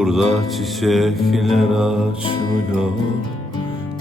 Burada çiçekler açmıyor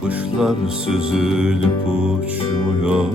Kuşlar süzülüp uçmuyor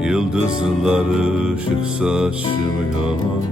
Yıldızlar ışık saçmıyor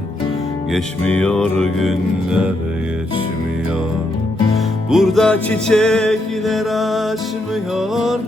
Geçmiyor günler geçmiyor. Burada çiçekler açmıyor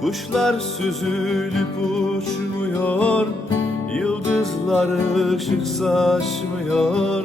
Kuşlar süzülüp uçmuyor Yıldızlar ışık saçmıyor